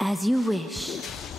As you wish.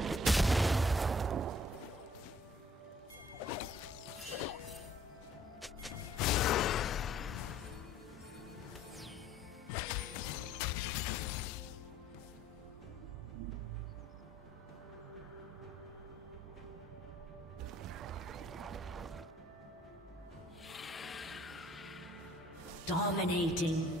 Dominating.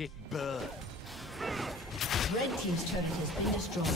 It burn. Red Team's turret has been destroyed.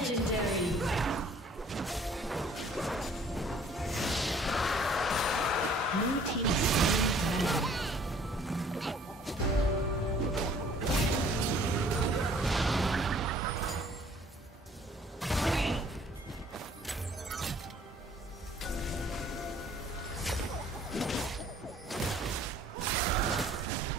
Legendary.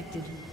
Disconnected.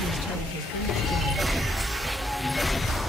Red team's turret has been destroyed. Blue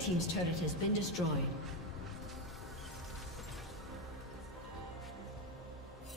Team's turret has been destroyed.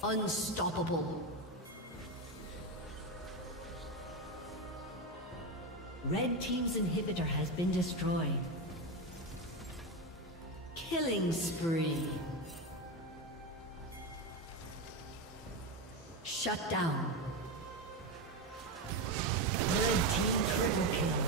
Unstoppable. Red Team's inhibitor has been destroyed. Killing spree. Shut down. Red team triple kill.